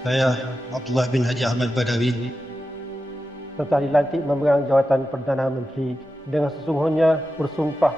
Saya Abdullah bin Haji Ahmad Badawi Setelah dilantik memegang jawatan Perdana Menteri dengan sesungguhnya bersumpah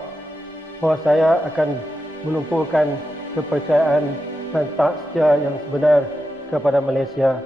bahawa saya akan menumpukan kepercayaan dan tak setia yang sebenar kepada Malaysia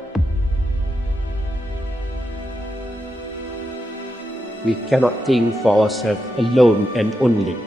We cannot think for ourselves alone and only.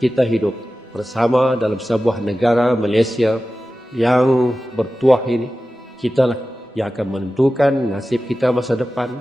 Kita hidup bersama dalam sebuah negara Malaysia yang bertuah ini. Kita lah yang akan menentukan nasib kita masa depan.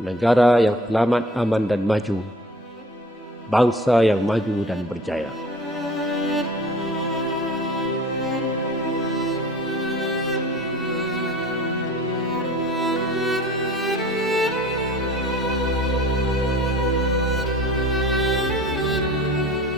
Negara yang selamat, aman dan maju. Bangsa yang maju dan berjaya.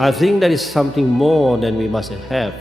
I think there is something more than we must have,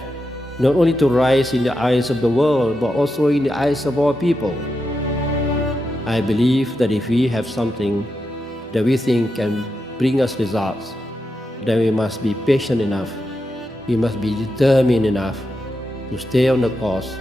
not only to rise in the eyes of the world, but also in the eyes of our people. I believe that if we have something that we think can bring us results, then we must be patient enough, we must be determined enough to stay on the course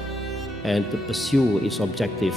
and to pursue its objective.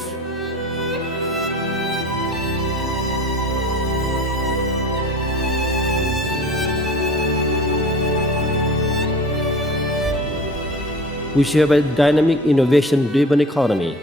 We should have a dynamic, innovation driven economy.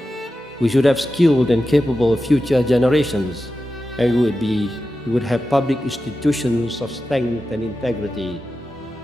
We should have skilled and capable future generations. And we would, be, we would have public institutions of strength and integrity.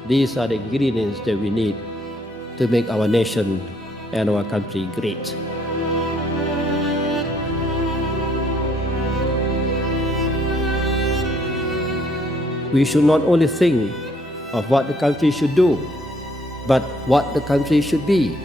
These are the ingredients that we need to make our nation and our country great. We should not only think of what the country should do, but what the country should be.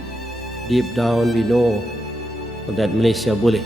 Deep down, we know that Malaysia boleh.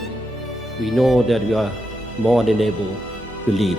We know that we are more than able to lead.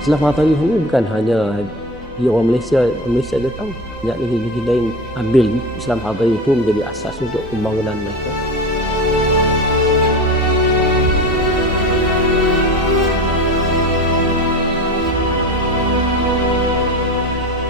Islam Fatani ini bukan hanya di orang Malaysia, Malaysia dia tahu. Banyak negeri-negeri lain ambil Islam Fatani itu menjadi asas untuk pembangunan mereka.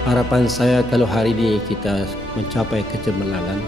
Harapan saya kalau hari ini kita mencapai kecemerlangan,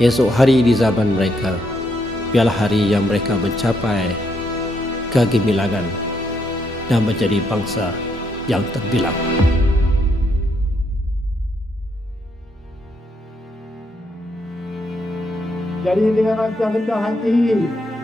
esok hari di zaman mereka, biarlah hari yang mereka mencapai kegemilangan dan menjadi bangsa yang terbilang. Jadi dengan rasa rendah hati,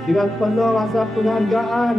dengan penuh rasa penghargaan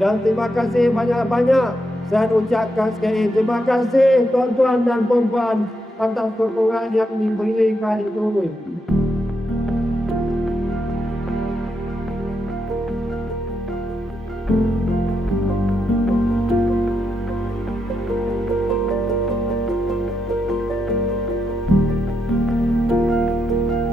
dan terima kasih banyak-banyak saya ucapkan sekali terima kasih tuan-tuan dan puan-puan atas sokongan yang diberikan itu.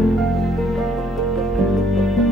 Thank you.